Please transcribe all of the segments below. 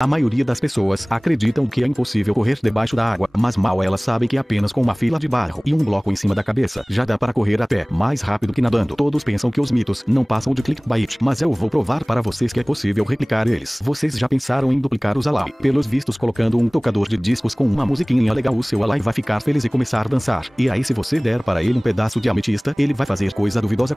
A maioria das pessoas acreditam que é impossível correr debaixo da água, mas mal elas sabem que apenas com uma fila de barro e um bloco em cima da cabeça já dá para correr até mais rápido que nadando. Todos pensam que os mitos não passam de clickbait, mas eu vou provar para vocês que é possível replicar eles. Vocês já pensaram em duplicar os alai? Pelos vistos colocando um tocador de discos com uma musiquinha legal o seu alai vai ficar feliz e começar a dançar. E aí se você der para ele um pedaço de ametista, ele vai fazer coisa duvidosa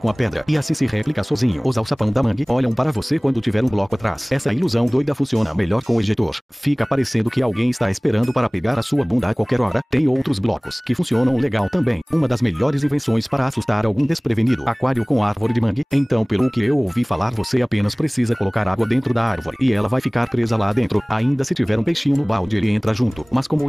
com a pedra e assim se replica sozinho. Os alçapão da mangue olham para você quando tiver um bloco atrás. Essa ilusão doida funciona melhor com o ejetor. Fica parecendo que alguém está esperando para pegar a sua bunda a qualquer hora. Tem outros blocos que funcionam legal também. Uma das melhores invenções para assustar algum desprevenido. Aquário com árvore de mangue. Então pelo que eu ouvi falar você apenas precisa colocar água dentro da árvore e ela vai ficar presa lá dentro. Ainda se tiver um peixinho no balde ele entra junto. Mas como o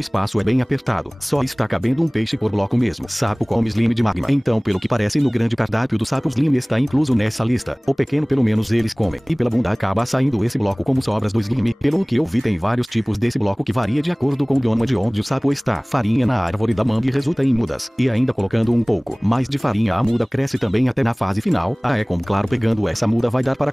espaço é bem apertado, só está cabendo um peixe por bloco mesmo. Sapo come slime de magma. Então pelo que parece no grande cardápio do sapo slime está incluso nessa lista. O pequeno pelo menos eles comem. E pela bunda acaba saindo esse bloco como sobras do slime. Pelo que eu vi tem vários tipos desse bloco que varia de acordo com o bioma de onde o sapo está. Farinha na árvore da mangue resulta em mudas. E ainda colocando um pouco mais de farinha a muda cresce também até na fase final. Ah é como claro pegando essa muda vai dar para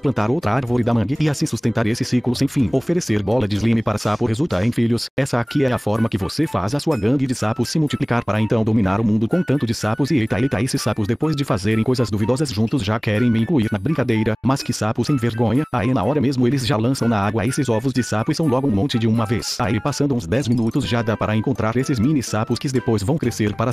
plantar outra árvore da mangue e assim sustentar esse ciclo sem fim. Oferecer bola de slime para sapo resulta em filhos. Essa aqui é a forma que você faz a sua gangue de sapos se multiplicar para então dominar o mundo com tanto de sapos e eita eita esses sapos depois de fazerem coisas duvidosas juntos já querem me incluir na brincadeira. Mas que sapos sem vergonha. Aí na hora mesmo eles já lançam na água esses ovos de sapo são logo um monte de uma vez. Aí passando uns 10 minutos já dá para encontrar esses mini sapos que depois vão crescer para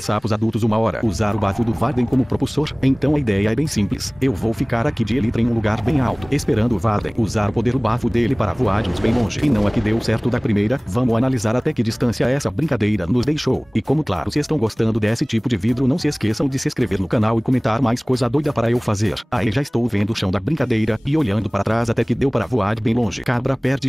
sapos adultos uma hora. Usar o bafo do Varden como propulsor. Então a ideia é bem simples. Eu vou ficar aqui de Elytra em um lugar bem alto, esperando o Varden usar o poder do bafo dele para voar uns bem longe. E não é que deu certo da primeira, vamos analisar até que distância essa brincadeira nos deixou. E como claro, se estão gostando desse tipo de vidro não se esqueçam de se inscrever no canal e comentar mais coisa doida para eu fazer. Aí já estou vendo o chão da brincadeira e olhando para trás até que deu para voar bem longe. Cabra perde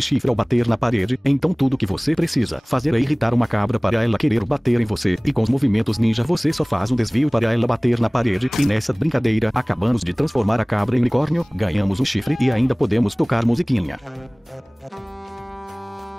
chifre ao bater na parede, então tudo que você precisa fazer é irritar uma cabra para ela querer bater em você. E com os movimentos ninja você só faz um desvio para ela bater na parede. E nessa brincadeira acabamos de transformar a cabra em unicórnio, ganhamos um chifre e ainda podemos tocar musiquinha.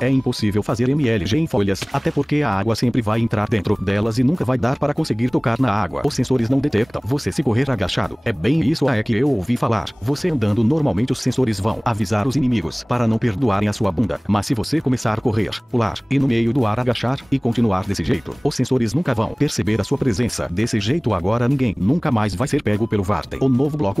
É impossível fazer MLG em folhas, até porque a água sempre vai entrar dentro delas e nunca vai dar para conseguir tocar na água. Os sensores não detectam você se correr agachado. É bem isso é que eu ouvi falar. Você andando normalmente os sensores vão avisar os inimigos para não perdoarem a sua bunda. Mas se você começar a correr, pular e no meio do ar agachar e continuar desse jeito, os sensores nunca vão perceber a sua presença. Desse jeito agora ninguém nunca mais vai ser pego pelo Varden. O novo bloco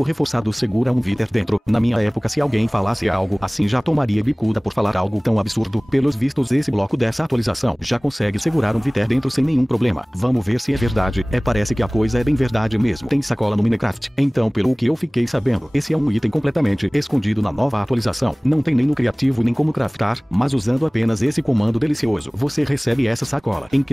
reforçado segura um Viter dentro. Na minha época se alguém falasse algo assim já tomaria bicuda por falar algo tão absurdo. Pelos vistos esse bloco dessa atualização já consegue segurar um Viter dentro sem nenhum problema. Vamos ver se é verdade. É parece que a coisa é bem verdade mesmo. Tem sacola no Minecraft. Então pelo que eu fiquei sabendo, esse é um item completamente escondido na nova atualização. Não tem nem no criativo nem como craftar, mas usando apenas esse comando delicioso, você recebe essa sacola, em que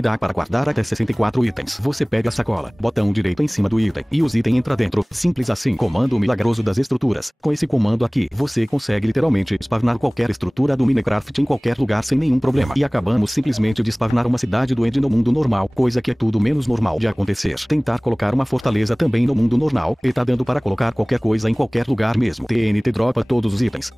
dá para guardar até 64 itens. Você pega a sacola, botão direito em cima do item, e os itens entra dentro. Simples assim. Comando milagroso das estruturas. Com esse comando aqui, você consegue literalmente spawnar qualquer estrutura do Minecraft em qualquer lugar sem nenhum problema. E acabamos simplesmente de spawnar uma cidade do End no mundo normal, coisa que é tudo menos normal de acontecer. Tentar colocar uma fortaleza também no mundo normal, e tá dando para colocar qualquer coisa em qualquer lugar mesmo. TNT dropa todos os itens.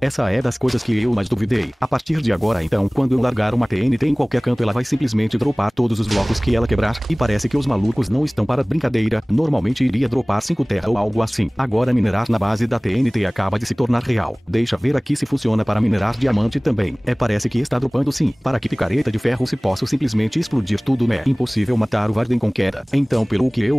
Essa é das coisas que eu mais duvidei. A partir de agora então, quando eu largar uma TNT em qualquer canto ela vai simplesmente dropar todos os blocos que ela quebrar, e parece que os malucos não estão para brincadeira, normalmente iria dropar 5 terra ou algo assim. Agora minerar na base da TNT acaba de se tornar real. Deixa ver aqui se funciona para minerar diamante também. É parece que está dropando sim. Para que picareta de ferro se posso simplesmente explodir tudo né? Impossível matar o Varden com queda. Então pelo que eu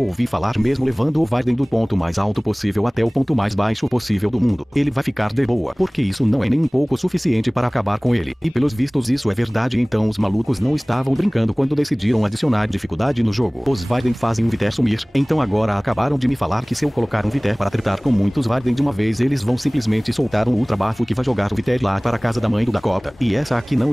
ouvi falar mesmo levando o Varden do ponto mais alto possível até o ponto mais baixo possível do mundo, ele vai ficar de boa. Porque isso não é nem um pouco suficiente para acabar com ele. E pelos vistos isso é verdade então os malucos não estavam brincando quando decidiram adicionar dificuldade no jogo. Os Varden fazem o Viter sumir. Então agora acabaram de me falar que se eu colocar um Viter para tretar com muitos Varden de uma vez eles vão simplesmente soltar um ultra bafo que vai jogar o Viter lá para a casa da mãe do Dakota. E essa aqui não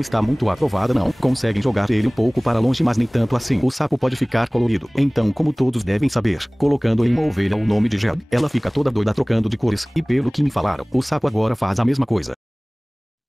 está muito aprovada não. Conseguem jogar ele um pouco para longe mas nem tanto assim. O sapo pode ficar colorido. Então como todos devem saber, colocando em uma ovelha o nome de Gel, ela fica toda doida trocando de cores. E pelo que me falaram, o sapo agora faz a mesma coisa.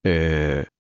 É...